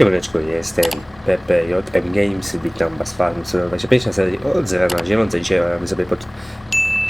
Siemaneczko, jestem PPJM Games, witam was farm 125 na serii od zera na zielonej. Dzisiaj mamy sobie pod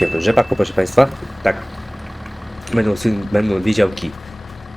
pierwszym rzepaku, proszę państwa. Tak, będą, będą dwie działki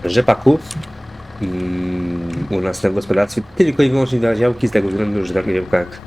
rzepaku mm, u nas na gospodarstwie, tylko i wyłącznie dla działki, z tego względu, że taka działka jak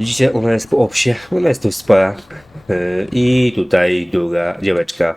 widzicie, ona jest po obsie, ona jest dość spora Yy, i tutaj druga działeczka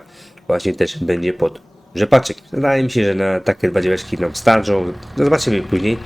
właśnie też będzie pod rzepaczek. Wydaje mi się, że na takie dwa działeczki nam starczą, no zobaczymy później,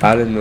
ale no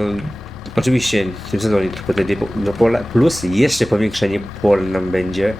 oczywiście tym sezonie tylko te do pola, plus jeszcze powiększenie pól nam będzie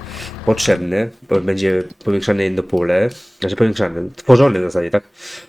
potrzebne, bo będzie powiększane jedno pole, znaczy powiększane, tworzone w zasadzie, tak,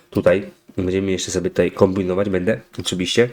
tutaj, będziemy jeszcze sobie tutaj kombinować, będę, oczywiście,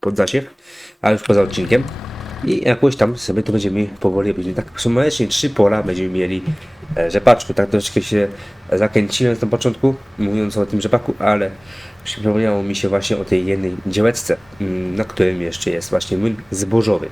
pod zasięg, a już poza odcinkiem. I jakoś tam sobie to będziemy powoli robić. Tak sumarycznie trzy pola będziemy mieli rzepaczku. Tak troszeczkę się zakręciłem na początku, mówiąc o tym rzepaku, ale przypomniało mi się właśnie o tej jednej działeczce, mm, na którym jeszcze jest właśnie młyn zbożowy.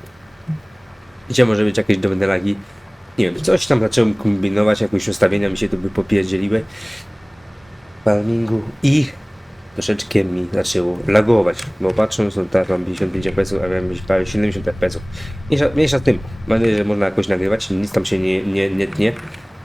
Gdzie może być jakieś drobne lagi. Nie wiem, coś tam zacząłem kombinować, jakieś ustawienia mi się tu by popierdzieliły. Farmingu i troszeczkę mi zaczęło lagować, bo patrząc, teraz mam 55 fps, a miałem prawie 70 fps. Mniejsza, mniejsza z tym, mam nadzieję, że można jakoś nagrywać, nic tam się nie, nie, nie tnie.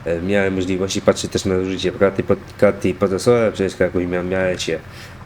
E, Miałem możliwości patrzeć też na zużycie karty, karty procesora, przecież jakoś miałem miarę się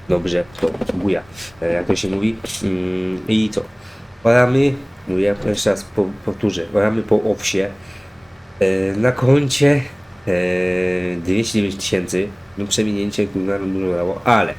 dobrze to buja, e, jak to się mówi. Mm, I co? Oramy, mówię jeszcze raz po, powtórzę, oramy po owsie, E, na koncie e, 209 tysięcy, no przewinięcie nam dużo dało, ale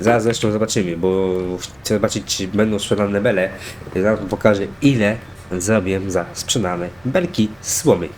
zaraz zresztą zobaczymy, bo chcę zobaczyć czy będą sprzedane bele, zaraz pokażę ile zrobię za sprzedane belki słomy.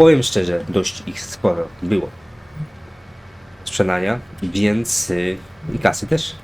Powiem szczerze, dość ich sporo było sprzedania, więc y, i kasy też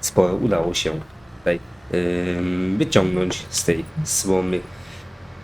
sporo udało się tutaj ym, wyciągnąć z tej słomy.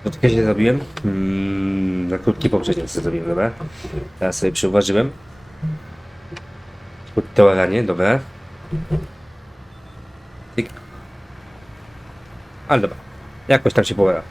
No tylko się zrobiłem. Mm, na krótki poprzednio sobie zrobiłem, dobra. Teraz sobie przyuważyłem. Pod to ranie, dobra. Tyk. Ale dobra. Jakoś tam się połera.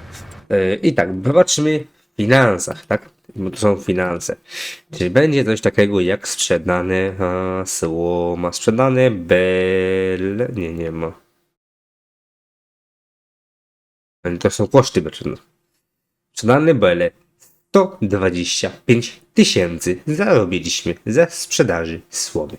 Yy, I tak, zobaczmy w finansach, tak? Bo to są finanse. Czy będzie coś takiego jak sprzedane a, słoma, sprzedane bel... Nie, nie ma. Ale To są koszty beczne. Sprzedane bele 125 tysięcy zarobiliśmy ze sprzedaży słomy.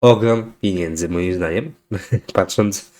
Ogrom pieniędzy moim zdaniem, patrząc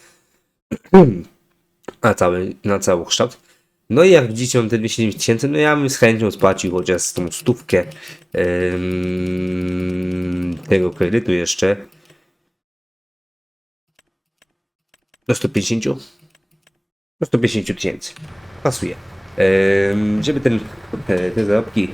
na cały, na cały kształt. No i jak widzicie, mam te 209 tysięcy, no ja bym z chęcią spłacił chociaż tą stówkę tego kredytu jeszcze. Do 150? Do 150 tysięcy. Pasuje. Żeby ten, te, zarobki,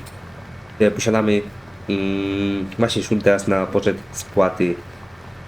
które posiadamy, mm, właśnie szły teraz na poczet spłaty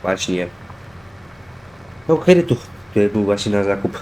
właśnie no, kredytu, który był właśnie na zakup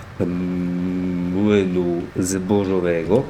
młynu zbożowego.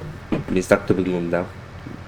Więc tak to wygląda.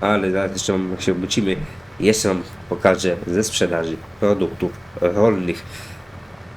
Ale zaraz jeszcze mam, jak się obrócimy, jeszcze Wam pokażę ze sprzedaży produktów rolnych.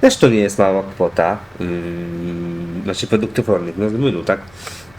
Też to nie jest mała kwota, mm, znaczy produktów rolnych, no z młynu, tak?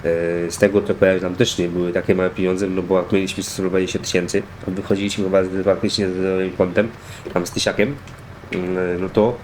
E, Z tego co pamiętam też nie były takie małe pieniądze, no bo jak mieliśmy 120 tysięcy, wychodziliśmy chyba praktycznie z zerowym kontem, tam z tysiakiem, mm, no to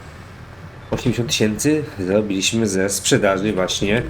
80 tysięcy zarobiliśmy ze sprzedaży właśnie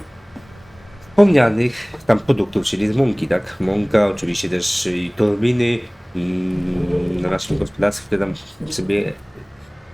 wspomnianych tam produktów, czyli z mąki, tak? Mąka, oczywiście też i turbiny mm, na naszym gospodarstwie, które tam sobie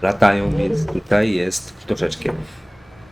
latają, więc tutaj jest troszeczkę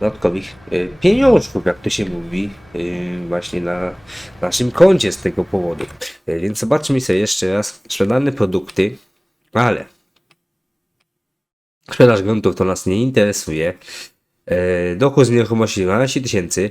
dodatkowych y, pieniążków, jak to się mówi, y, właśnie na naszym koncie z tego powodu. Y, Więc zobaczmy sobie jeszcze raz sprzedane produkty, ale sprzedaż gruntów to nas nie interesuje. E, Dochód z nieruchomości 12 tysięcy,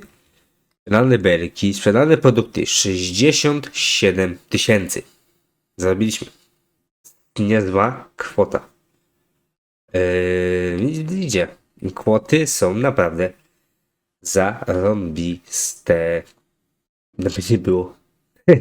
sprzedane belki, sprzedane produkty 67 tysięcy. Zarobiliśmy. Niezła kwota. Yy, idzie. Kwoty są naprawdę zarąbiste. Żeby nie było.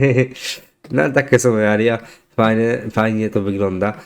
no takie są realia. Fajnie, fajnie to wygląda.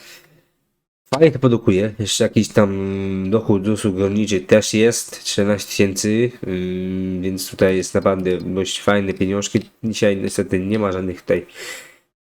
Fajnie to produkuje. Jeszcze jakiś tam dochód z usług rolniczych też jest. 14 tysięcy. Yy, więc tutaj jest naprawdę dość fajne pieniążki. Dzisiaj niestety nie ma żadnych tutaj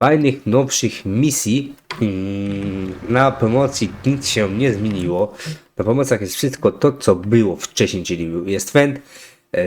fajnych, nowszych misji. Mm, Na promocji nic się nie zmieniło. Na promocjach jest wszystko to, co było wcześniej, czyli jest fend, yy,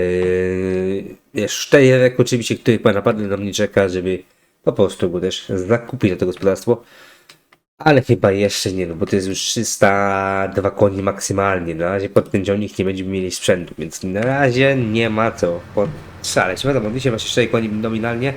jest sztejerek oczywiście, który naprawdę na mnie czeka, żeby po prostu go też zakupić na to gospodarstwo. Ale chyba jeszcze nie, no bo to jest już 302 koni maksymalnie. Na razie pod ten nie będziemy mieli sprzętu, więc na razie nie ma co podszaleć. Wiadomo, dzisiaj masz 4 koni nominalnie.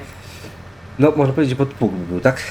No, można powiedzieć, pod by był, tak?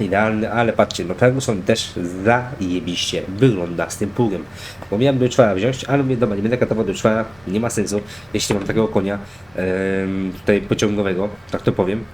Idealny, ale patrzcie, no Ferguson też zajebiście wygląda z tym pługiem. Bo miałem do czwara wziąć, ale mówię, dobra, nie będę katował do czwara, nie ma sensu, jeśli mam takiego konia em, tutaj pociągowego, tak to powiem.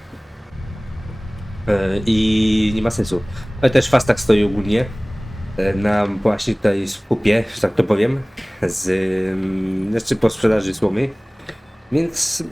E, i nie ma sensu. Ale też fast tak stoi ogólnie e, na właśnie tutaj skupie, że tak to powiem, z ym, znaczy po sprzedaży słomy, więc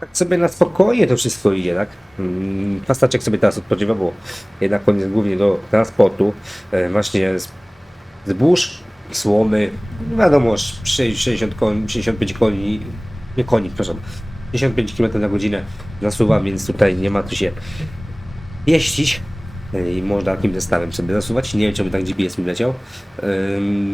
tak sobie na spokojnie to wszystko idzie, tak? Mm, Fastaczek sobie teraz odpoczywa, bo jednak on jest głównie do transportu, e, właśnie zbóż, słomy, wiadomo, 60 koni, 65 koni, nie koni, przepraszam, 55 km na godzinę nasuwa, więc tutaj nie ma tu się pieścić e, i można takim zestawem sobie zasuwać. Nie wiem, czemu tak GPS mi leciał.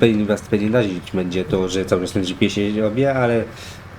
Pewnie was pewnie będzie to, że cały czas ten GPS się robi, ale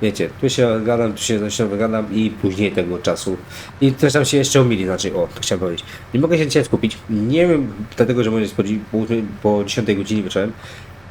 wiecie, tu się gadam, tu się zresztą wygadam i później tego czasu. I też tam się jeszcze umili, znaczy, o, to chciałem powiedzieć. Nie mogę się dzisiaj skupić. Nie wiem, dlatego, że może jest po, po, po 10 godzinie wieczorem.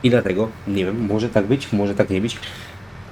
I dlatego, nie wiem, może tak być, może tak nie być.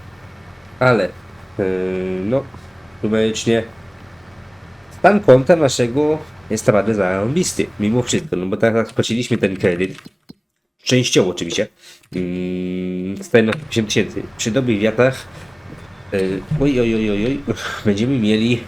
Ale, yy, no, numerycznie stan konta naszego jest naprawdę zarąbisty, mimo wszystko, no bo tak jak spłaciliśmy ten kredyt, częściowo oczywiście, yy, na 50 tysięcy. Przy dobrych wiatrach, yy, oj, oj, oj, oj, oj, będziemy mieli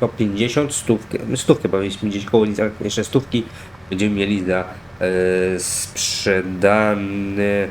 po 50, stówkę, no stówkę, bo mieliśmy gdzieś koło jeszcze stówki, będziemy mieli za e, sprzedane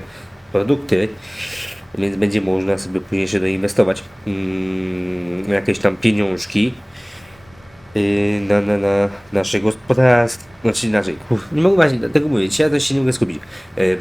produkty, więc będzie można sobie później się doinwestować mm, jakieś tam pieniążki yy, na, na, na nasze gospodarstwo, znaczy inaczej, nie mogę właśnie tego mówić, ja też się nie mogę skupić. Yy,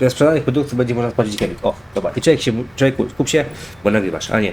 na sprzedanych produktów będzie można spłacić kredyt. O, dobra. I człowiek się, człowieku, skup się, bo nagrywasz, a nie,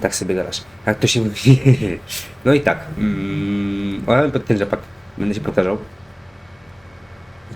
tak sobie gadasz. Jak to się mówi? No i tak, mm, olałem pod ten rzepak, będę się powtarzał.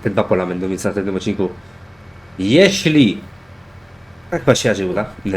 Te dwa pola będą więc na tym odcinku. Jeśli tak chyba się uda yy,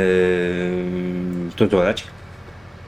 to dodać,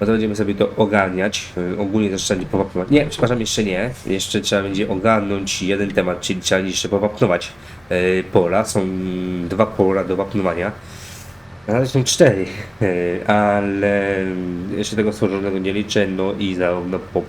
no to będziemy sobie to ogarniać. Yy, ogólnie też trzeba powapnować. Nie, przepraszam, jeszcze nie. Jeszcze trzeba będzie ogarnąć jeden temat, czyli trzeba jeszcze powapnować yy, pola. Są dwa pola do wapnowania. Na razie są cztery, yy, ale jeszcze tego stworzonego nie liczę. No i zarówno po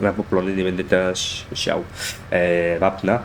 na poplony nie będę teraz siał e, wapna.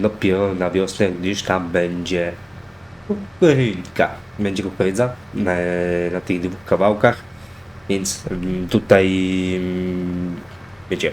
Dopiero na wiosnę, gdyż tam będzie kukurydza. Będzie kukurydza na, na tych dwóch kawałkach, więc mm, tutaj mm, wiecie.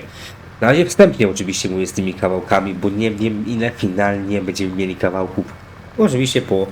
Na razie wstępnie oczywiście mówię z tymi kawałkami, bo nie wiem ile finalnie będziemy mieli kawałków. Oczywiście po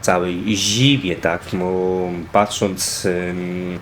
całej zimie, tak? Bo patrząc ym,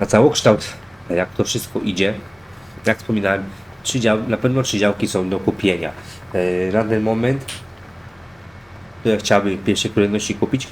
na całokształt, jak to wszystko idzie, jak wspominałem, trzy dział, na pewno trzy działki są do kupienia. Yy, na ten moment które chciałbym w pierwszej kolejności kupić,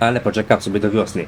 ale poczekam sobie do wiosny.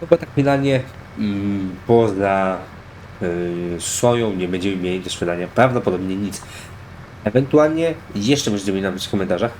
No bo tak finalnie mm, poza yy, soją nie będziemy mieli do sprzedania prawdopodobnie nic. Ewentualnie jeszcze możecie mi napisać w komentarzach,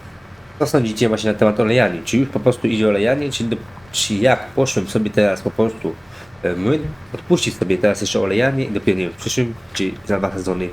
co sądzicie właśnie na temat olejani. Czy już po prostu idzie olejanie, czy, do, czy jak poszłem sobie teraz po prostu e, młyn, odpuścić sobie teraz jeszcze olejanie i dopiero nie wiem, w przyszłym czy za dwa sezony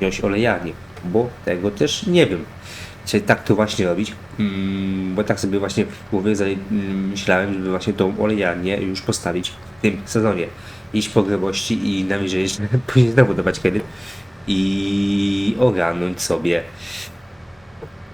wziąć olejanie, bo tego też nie wiem. Czy tak to właśnie robić, mm, bo tak sobie właśnie w głowie mm, myślałem, żeby właśnie tą olejanię już postawić w tym sezonie. Iść po grubości i jeszcze później znowu dawać kredyt i ogarnąć sobie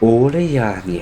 olejanie.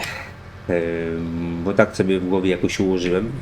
Ym, Bo tak sobie w głowie jakoś ułożyłem,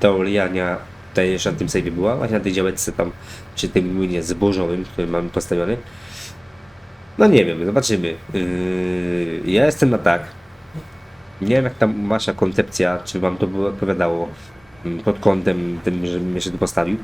ta olejania tutaj jeszcze na tym sejwie była, właśnie na tej działeczce tam, czy tym młynie zbożowym, który mamy postawiony. No nie wiem, zobaczymy. Yy, ja jestem na tak. Nie wiem jak tam wasza koncepcja, czy wam to było odpowiadało mm, pod kątem tym, żebym jeszcze to postawił.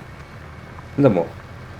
Wiadomo,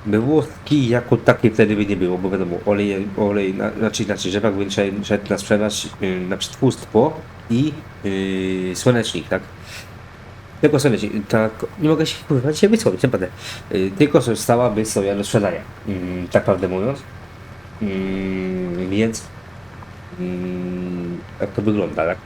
wywózki jako takie wtedy by nie było, bo wiadomo, olej, olej na, znaczy inaczej, rzepak by szedł na sprzedaż, yy, na przetwórstwo i yy, słonecznik, tak? Tylko sobie, tak, nie mogę się kurwa dzisiaj wysłowić, naprawdę. Y, Tylko zostałaby soja do sprzedania, mm, tak prawdę mówiąc. Mm, więc mm, jak to wygląda, tak?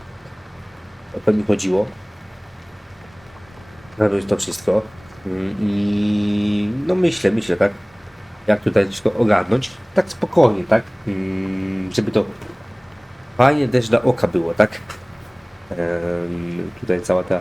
O to mi chodziło. Robić to wszystko. Mm, I no myślę, myślę, tak? Jak tutaj wszystko ogarnąć, tak spokojnie, tak? Mm, żeby to fajnie też dla oka było, tak? Tutaj cała ta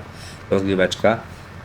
rozgryweczka.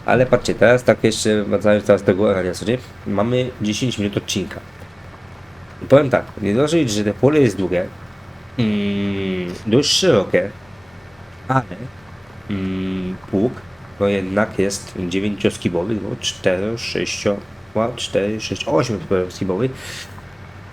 Ale patrzcie, teraz tak jeszcze wracając teraz do tego nie? Mamy 10 minut odcinka. Powiem tak, nie dosyć, że te pole jest długie, mm, dość szerokie, ale mm, pług no jednak jest 9-skibowy, no 4, 6, 4, 6, 8 skibowy.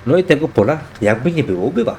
No i tego pola jakby nie było ubywa.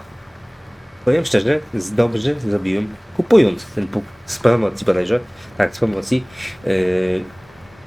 Powiem szczerze, dobrze zrobiłem kupując ten pług z promocji bodajże, tak, z promocji. Yy,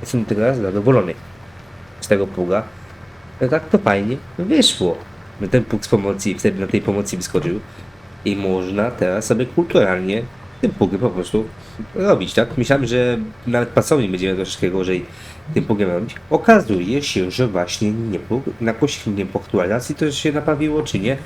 jestem teraz zadowolony z tego pługa. No tak to fajnie wyszło. Ten pług z pomocy wtedy na tej pomocy wyskoczył i można teraz sobie kulturalnie tym pługiem po prostu robić, tak? Myślałem, że nawet pasownie będziemy troszeczkę gorzej tym pługiem robić. Okazuje się, że właśnie nie pług, na nie po aktualizacji to się naprawiło, czy nie.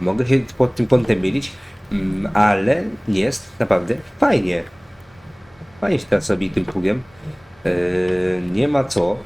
Mogę się pod tym kątem mylić, mm, ale jest naprawdę fajnie. Fajnie się teraz robi tym pługiem. Yy, nie ma co.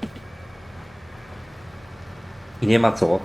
Nie ma co.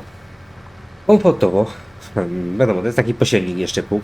Komfortowo. Wiadomo, to jest taki pośrednik jeszcze pług.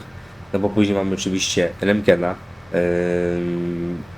No bo później mamy oczywiście Lemkena.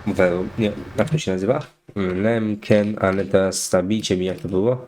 Vero, nie, jak to się nazywa? Lemken, ale teraz zabijcie mi jak to było.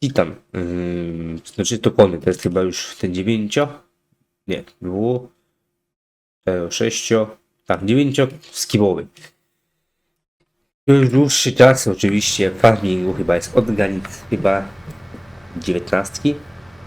Titan. Yy, znaczy to kony, to jest chyba już ten 9. Nie, było 6. Tak, 9 skibowy. Już dłuższy czas oczywiście farmingu chyba jest od granic chyba 19.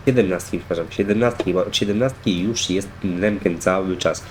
17, przepraszam, 17, chyba od 17 już jest Lemken cały czas.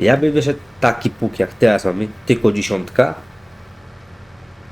Ja bym wyszedł taki puk jak teraz mamy, tylko dziesiątka.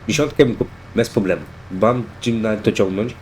Dziesiątkę bym bez problemu. Mam czym na to ciągnąć.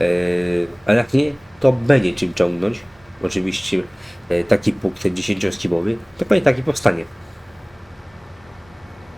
Eee, ale jak nie, to będzie czym ciągnąć. Oczywiście e, taki puk, ten 10-skibowy, to pewnie taki powstanie.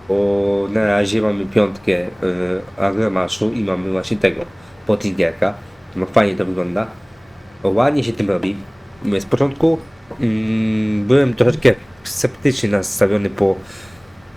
Bo na razie mamy piątkę e, Agromaszu i mamy właśnie tego Potingerka. No fajnie to wygląda. Ładnie się tym robi. Z początku mm, byłem troszeczkę sceptycznie nastawiony po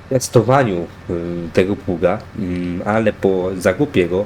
testowaniu y, tego pługa, mm, ale po zakupie go,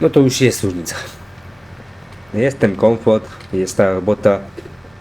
no to już jest różnica. Jest ten komfort, jest ta robota.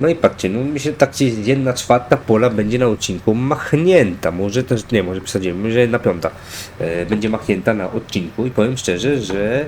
No i patrzcie, no myślę, tak ci jedna czwarta pola będzie na odcinku machnięta. Może też, nie, może przesadziłem, może jedna piąta e, będzie machnięta na odcinku i powiem szczerze, że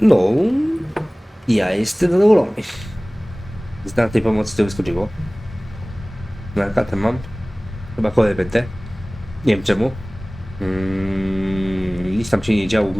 no, ja jestem zadowolony. Z na tej pomocy to wyskoczyło. Na kartę mam. Chyba kolej będę. Nie wiem czemu. Mm, nic tam się nie działo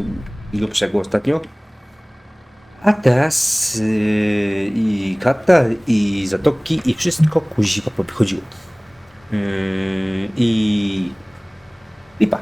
grubszego ostatnio. A teraz yy, i kata, i zatoki, i wszystko kuziwa pochodziło. Yy, I lipa.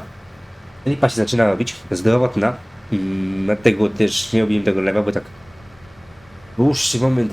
Lipa się zaczyna robić, zdrowotna. Mm, Dlatego też nie robiłem tego lewa, bo tak dłuższy moment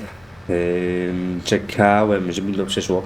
czekałem, żeby to przeszło.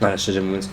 Ale szczerze mówiąc,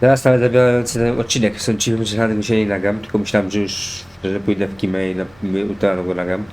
teraz nawet zabierając ten odcinek, sądziłem, że na się nie nagram, tylko myślałem, że już szczerze pójdę w kimę i na, jutro go nagram.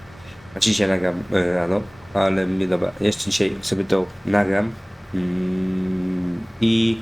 A dzisiaj nagram yy, rano, ale mnie dobra, jeszcze dzisiaj sobie to nagram. Mm, I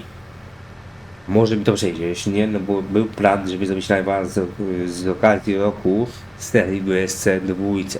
może mi to przejdzie, jeśli nie, no bo był plan, żeby zrobić live'a z, z okazji roku serii WSC dwójce.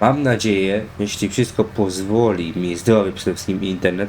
Mam nadzieję, jeśli wszystko pozwoli mi zdrowie przede wszystkim internet,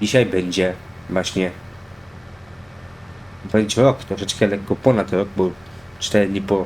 dzisiaj będzie właśnie powiedzieć rok, troszeczkę lekko ponad rok, bo 4 dni po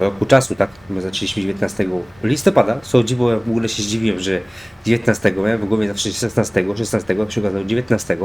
roku czasu, tak? My zaczęliśmy 19 listopada, co dziwo, ja w ogóle się zdziwiłem, że 19, miałem w głowie zawsze 16, 16, się okazało 19.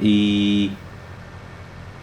I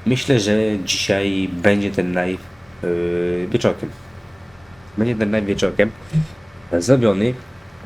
myślę, że dzisiaj będzie ten live yy, wieczorkiem. Będzie ten live wieczorkiem zrobiony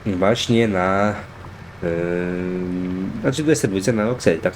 właśnie na znaczy 22 na Roxel, tak?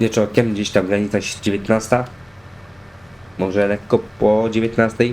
Wieczorkiem gdzieś tam granica 19 może lekko po 19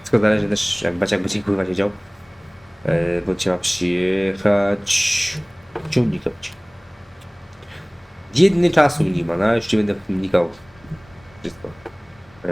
wszystko zależy też jak Baciak będzie kurwa siedział yy, bo trzeba przyjechać ciągnik robić Dzienny czasu nie ma, no jeszcze będę wnikał wszystko. Eee,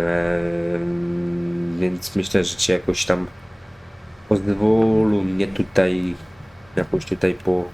więc myślę, że cię jakoś tam pozwolą mnie tutaj jakoś tutaj po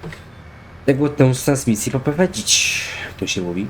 tego tę transmisję poprowadzić. To się mówi.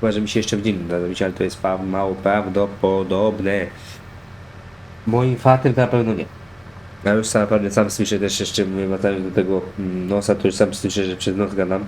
Chyba, że mi się jeszcze w dzień uda zrobić, ale to jest mało prawdopodobne. Moim fatem na pewno nie. Ja już sam naprawdę sam słyszę też jeszcze wracając do tego mm, nosa, to już sam słyszę, że przez noc gadam.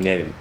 Nie wiem.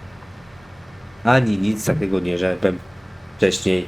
Ani nic takiego nie rzepem wcześniej.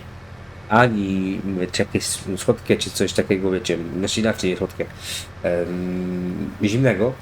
Ani czy jakieś słodkie, czy coś takiego, wiecie, znaczy inaczej nie słodkie. Em, zimnego.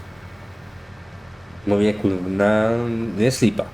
Mówię, kurwa, jest lipa.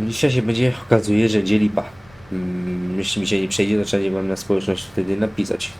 Dzisiaj się będzie okazuje, że gdzie lipa. Mm, Jeśli mi się nie przejdzie, to trzeba nie mam na społeczność wtedy napisać.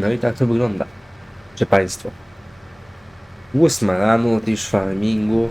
No i tak to wygląda. Proszę Państwo. Ósma rano, już farmingu.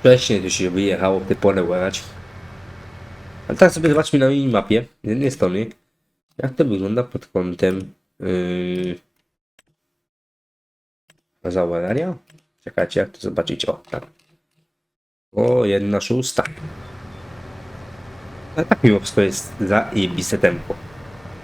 Wcześniej to się wyjechało te pole łerać. Ale tak sobie zobaczmy na minimapie z jednej strony, jak to wygląda pod kątem yy, zaorania. Czekajcie, jak to zobaczyć. O, tak. O, jedna szósta. Ale tak mimo wszystko jest zajebiste tempo.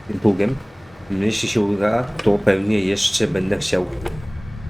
Tym pługiem. Jeśli się uda, to pewnie jeszcze będę chciał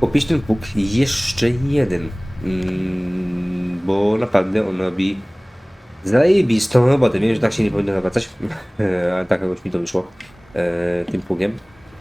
kupić ten pług jeszcze jeden. Mm, bo naprawdę on robi zajebistą robotę. Wiem, że tak się nie powinno nawracać, ale tak jakoś mi to wyszło e, tym pługiem.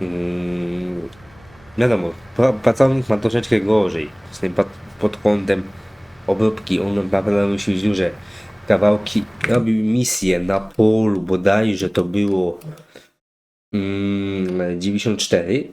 Mm, wiadomo, pra- pracownik ma troszeczkę gorzej z tym pod kątem obróbki. On naprawdę musi być duże kawałki. Robił misję na polu, bodajże to było mm, 94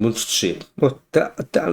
bądź 3, bo te,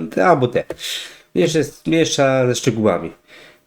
te albo te. Jeszcze miesza ze szczegółami.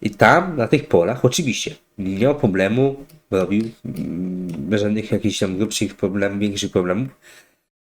I tam, na tych polach, oczywiście, nie miał problemu, robił mm, żadnych jakichś tam grubszych problemów, większych problemów.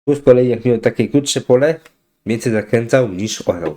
Tu kolei, jak miał takie krótsze pole, więcej zakręcał niż orał.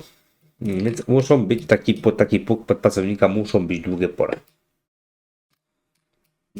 Mm, Więc muszą być taki, pod taki pług pod pracownika, muszą być długie pole.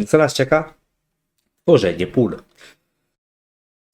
Co nas czeka? Tworzenie pól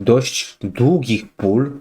dość długich pól.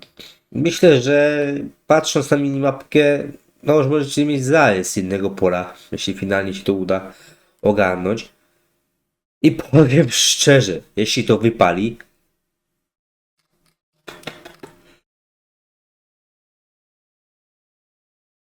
Myślę, że patrząc na minimapkę, no już możecie mieć zarys jednego pola, jeśli finalnie się to uda ogarnąć. I powiem szczerze, jeśli to wypali,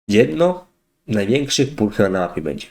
jedno największych pól chyba na mapie będzie.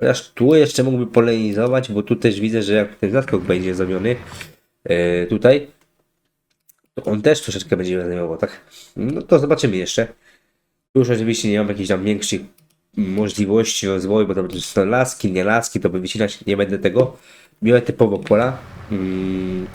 Chociaż tu jeszcze mógłby polenizować, bo tu też widzę, że jak ten zaskok będzie zrobiony e, tutaj, to on też troszeczkę będzie zajmował, tak? No to zobaczymy jeszcze. Już oczywiście nie mam jakichś tam większych możliwości rozwoju, bo to będą są laski, nie laski, to by wycinać nie będę tego. Biorę typowo pola mm,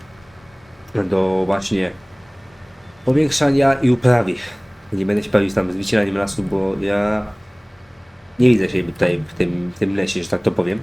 do właśnie powiększania i uprawy. Nie będę się bawił tam z wycinaniem lasu, bo ja nie widzę siebie tutaj w tym, w tym lesie, że tak to powiem.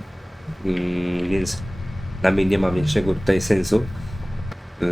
Mm, więc dla mnie nie ma większego tutaj sensu. Yy,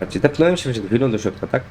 znaczy, tepnąłem się przed chwilą do środka, tak?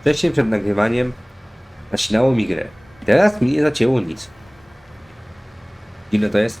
Wcześniej przed nagrywaniem nasinało mi grę. Teraz mi nie zacięło nic. Ile to jest?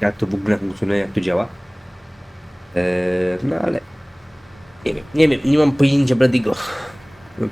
Jak to w ogóle funkcjonuje, jak to działa? Eee, no ale... Nie wiem, nie wiem, nie mam pojęcia bladiego.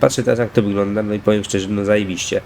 Patrzę teraz jak to wygląda, no i powiem szczerze, no zajebiście.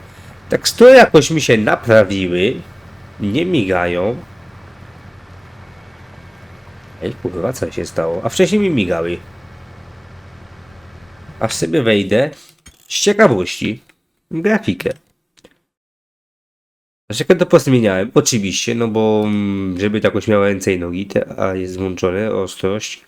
Tekstury jakoś mi się naprawiły. Nie migają. Ej, kurwa, co się stało? A wcześniej mi migały. Aż sobie wejdę z ciekawości grafikę. Dlaczego to pozmieniałem? Oczywiście, no bo mm, żeby jakoś miało ręce i nogi, te, a jest włączone ostrość.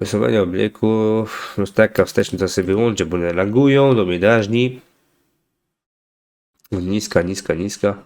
Rysowanie oblików, lusterka wsteczne to sobie wyłączę, bo one lagują, do mnie drażni. Niska, niska, niska.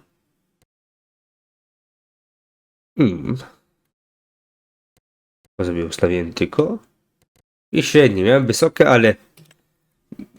Hmm. Sobie ustawiłem tylko. I średnie, miałem wysokie, ale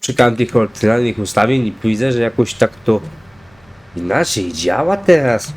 szukałem tych opcjonalnych ustawień i widzę, że jakoś tak to inaczej działa teraz.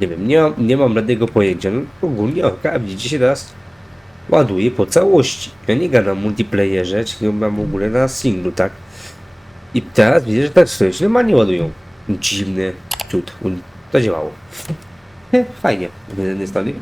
Nie wiem, nie mam, nie mam żadnego pojęcia. No ogólnie, ok, widzicie teraz ładuje po całości. Ja nie gadam multiplayerze, czy mam w ogóle na singlu, tak? I teraz widzę, że tak sobie się normalnie ładują. Dziwny cud. To działało. Fajnie. Z jednej strony.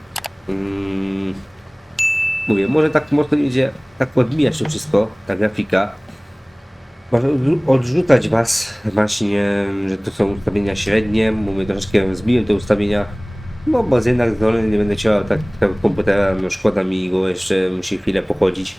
Mówię, może tak mocno nie będzie tak odbijać to wszystko, ta grafika. Może odrzu- odrzucać was właśnie, że to są ustawienia średnie. Mówię, troszeczkę zbiłem te ustawienia. No bo z jednak zdolny nie będę chciał tak komputera, no szkoda mi go jeszcze, musi chwilę pochodzić,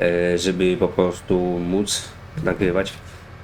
e, żeby po prostu móc nagrywać.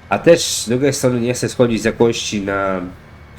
A też z drugiej strony nie chcę schodzić z jakości na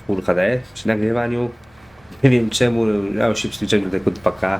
Full HD przy nagrywaniu. Nie wiem czemu, ja już się przyzwyczaiłem do tego 2K.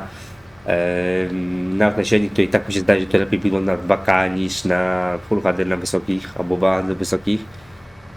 Ehm, Nawet na średnich to i tak mi się zdaje, że to lepiej wygląda na 2K niż na Full HD na wysokich albo bardzo wysokich.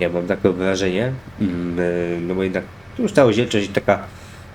Ja mam takie wrażenie. Mm, No bo jednak już ta rozdzielczość taka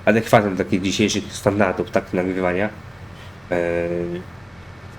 adekwatna do takich dzisiejszych standardów tak nagrywania.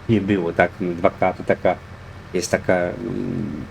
Nie było tak, no 2K to taka jest taka mm,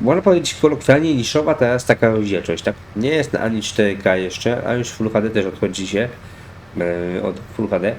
można powiedzieć kolokwialnie niszowa teraz taka rozdzielczość, tak? Nie jest na ani 4K jeszcze, a już Full HD też odchodzi się e, od Full HD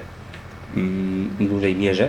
mm, w dużej mierze.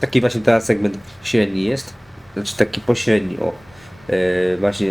Taki właśnie teraz segment średni jest, znaczy taki pośredni, o. E, właśnie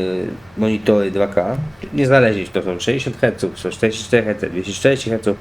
monitory 2K, niezależnie czy to są 60 Hz, są 44 Hz, 240 Hz.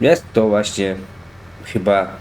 Jest to właśnie chyba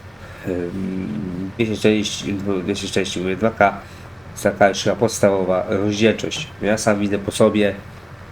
em, 240, 240 mówię 2K jest taka podstawowa rozdzielczość. Ja sam widzę po sobie,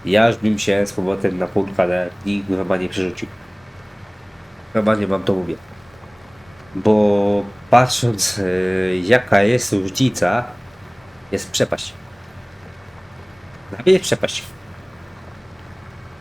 ja już bym się z powrotem na HD i chyba nie przerzucił. Chyba nie wam to mówię. Bo patrząc e, jaka jest różnica, jest przepaść. Nawet jest przepaść.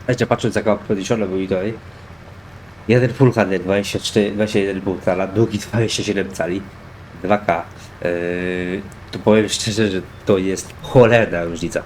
Jeszcze patrząc jaka podniesiona był i dalej. Jeden Full HD 24, 21,5 cala, drugi 27 cali, 2K. Yy, to powiem szczerze, że to jest cholerna różnica.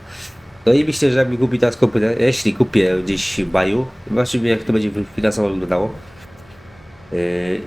No i myślę, że mi kupi teraz komputer, jeśli kupię gdzieś w maju, zobaczymy jak to będzie finansowo wyglądało. Yy,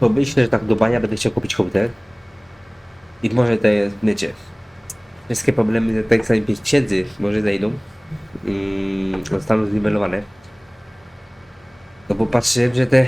to myślę, że tak do maja będę chciał kupić komputer. I może te, wiecie, wszystkie problemy, tak jak 5000 może zejdą. Yy, zostaną zniwelowane. No bo patrzyłem, że te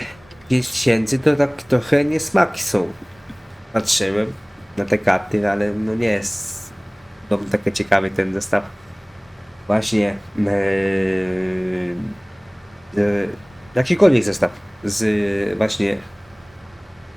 5000 to tak trochę niesmaki są. Patrzyłem na te karty, ale no nie jest no, taki ciekawy ten zestaw. Właśnie yy, yy, jakikolwiek zestaw z właśnie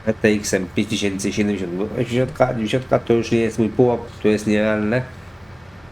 RTX-em 5070, bo 80, 90 to już nie jest mój pułap, to jest nierealne.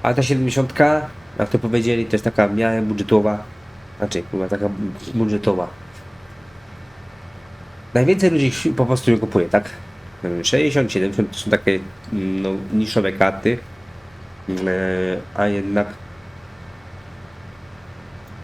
A ta 70, jak to powiedzieli, to jest taka w miarę budżetowa, znaczy chyba taka budżetowa. Najwięcej ludzi po prostu ją kupuje, tak? 60, 70 to są takie no, niszowe karty, e, a jednak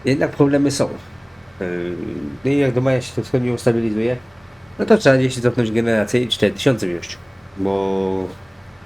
jednak problemy są. E, No i jak do maja się to nie ustabilizuje, no to trzeba gdzieś cofnąć generację i 4000 wziąć, bo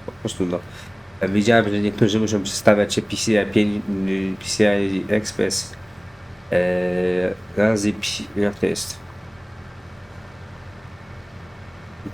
po prostu no widziałem, że niektórzy muszą przestawiać się PCI 5, PCI Express e, razy, jak to jest?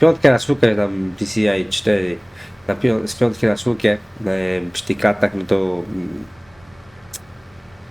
Piątkę na sztukę, tam PCI 4, na pią- z piątki na sztukę przy tych kartach, no to mm,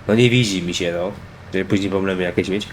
no nie widzi mi się, no, żeby później problemy jakieś mieć.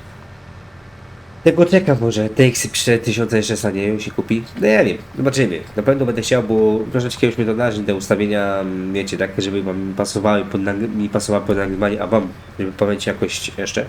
Tego czekam może, TX 4000 jeszcze stanie się kupi. No ja wiem, zobaczymy. Na pewno będę chciał, bo troszeczkę już mnie to nażyć, te ustawienia, mm, wiecie, takie, żeby wam pasowały pod, mi pasowały pod nagrywanie, a wam, żeby powiedzieć jakość jeszcze.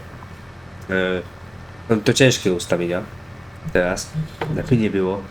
E, no to ciężkie ustawienia teraz, jakby nie było,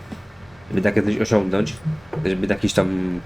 żeby takie coś osiągnąć, żeby jakiś tam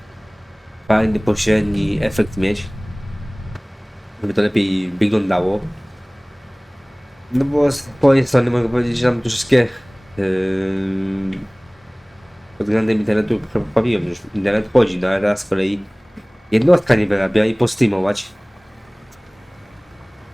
fajny, pośredni efekt mieć, żeby to lepiej wyglądało. No bo z mojej strony mogę powiedzieć, że tam troszeczkę yy, pod względem internetu poprawiłem, już internet chodzi, no ale teraz z kolei jednostka nie wyrabia i postreamować.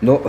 No,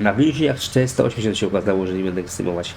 na więźniach 480 się okazało, że nie będę streamować.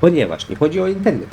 Ponieważ nie chodzi o internet.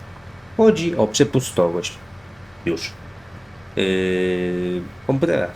Chodzi o przepustowość. Już. Yy, komputera.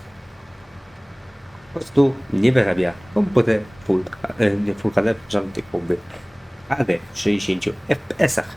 Po prostu nie wyrabia komputer full, e, nie full HD, tylko by HD w 60 FPS-ach.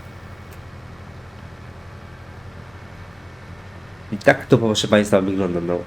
I tak to proszę Państwa wygląda, no.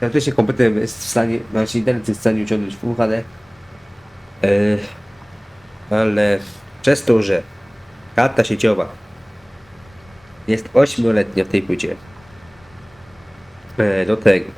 Teoretycznie komputer jest w stanie, znaczy internet jest w stanie osiągnąć Full HD. E, ale przez to, że karta sieciowa jest 8-letnia w tej płycie, e, do tego,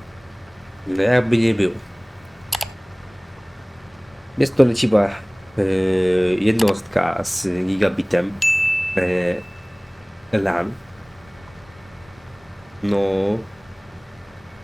no jakby nie było. Jest to leciwa e, jednostka z gigabitem e, LAN. No.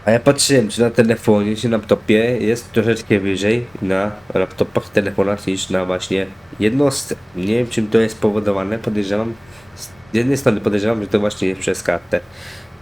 A ja patrzyłem, czy na telefonie, czy na laptopie jest troszeczkę wyżej na laptopach, telefonach niż na właśnie jednostce. Nie wiem, czym to jest spowodowane. Podejrzewam, z jednej strony podejrzewam, że to właśnie jest przez kartę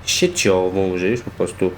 sieciową, że już po prostu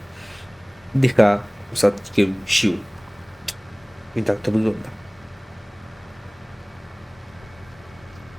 dycha ostatkiem sił. I tak to wygląda.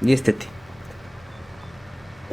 Niestety.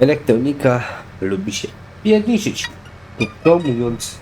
Elektronika lubi się pierniczyć. Krótko mówiąc.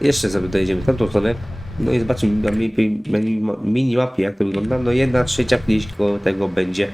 Jeszcze sobie dojedziemy w tamtą stronę. No i zobaczymy na mini- mini- minimapie jak to wygląda. No jedna trzecia blisko tego będzie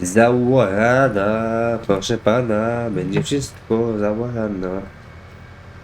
założona. Proszę pana, będzie wszystko założone.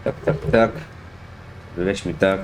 Tak, tak, tak. Weźmy tak.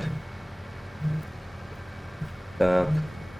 Tak.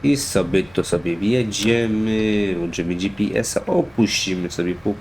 I sobie to sobie wjedziemy, włączymy GPS-a, opuścimy sobie puk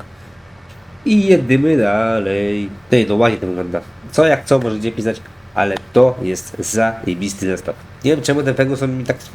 i jedymy dalej. Tej, no ładnie to wygląda. Co jak co możecie pisać, ale to jest zajebisty zestaw. Nie wiem czemu ten Ferguson mi tak z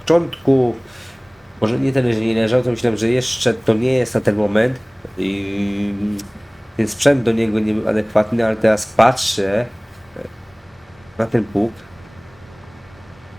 początku, może nie tyle, że nie leżał, to myślałem, że jeszcze to nie jest na ten moment i ten sprzęt do niego nie był adekwatny, ale teraz patrzę na ten pług.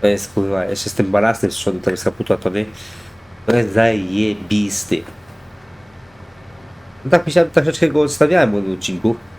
To jest kurwa, jeszcze z tym balastem z przodu, tam jest kaputa tony. To jest zajebisty. No tak myślałem, troszeczkę go odstawiałem od odcinku, e,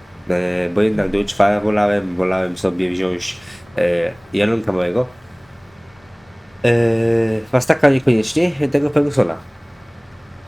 bo jednak do czwara wolałem, wolałem sobie wziąć e, Janonka małego. E, Mastaka niekoniecznie, tego Fergusona.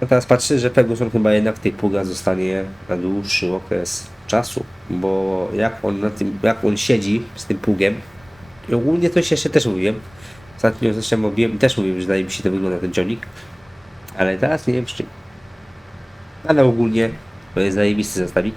No teraz patrzę, że Ferguson chyba jednak tej pługa zostanie na dłuższy okres czasu, bo jak on na tym, jak on siedzi z tym pługiem, i ogólnie coś jeszcze też mówiłem, ostatnio zresztą mówiłem, też mówiłem, że daje mi się to wygląda ten ciągnik, ale teraz nie wiem z czym. Ale ogólnie to jest zajebisty zestawik.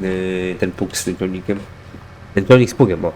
Yy, ten pług z tym ciągnikiem. Ten ciągnik z pługiem, o.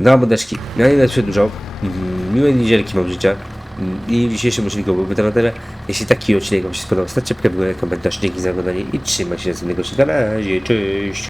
Dwa modeczki. Najlepszy dużo. Mm, Miłe niedzielki mam życia. Mm, I w dzisiejszym odcinku byłby to na tyle. Jeśli taki odcinek Wam się spodobał, stawcie łapkę w górę, komentarz, dzięki za oglądanie i trzymaj się z innego odcinka. Na razie, cześć!